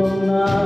no